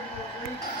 Thank you.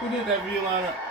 Who did that view lineup?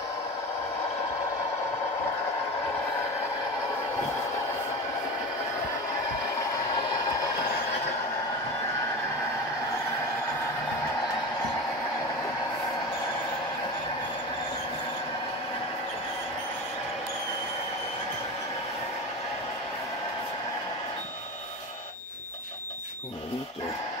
com